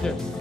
Good.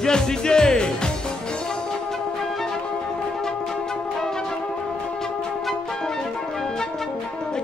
Jesse D. he did.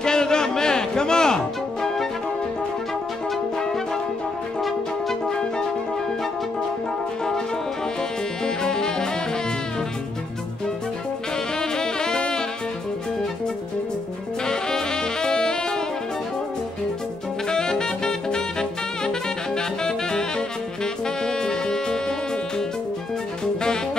Get it up, man. Come on.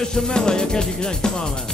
Mr. Melle, you come on, man.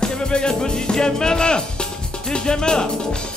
I give a big ass for DJ Melle! DJ Melle!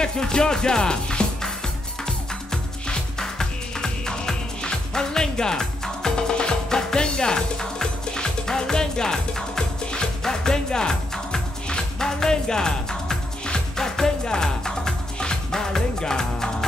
Never come back to Georgia. Malenga, Batenga, Malenga, Batenga, Malenga, Batenga, Malenga.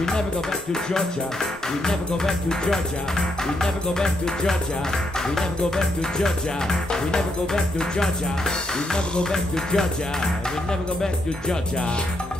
We never go back to Georgia. We never go back to Georgia. We never go back to Georgia. We never go back to Georgia. We never go back to Georgia. We never go back to Georgia. We never go back to Georgia.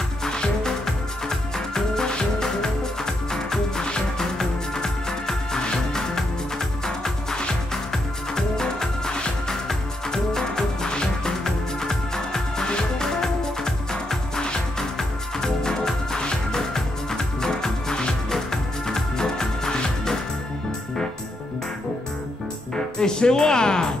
Encheu o ar.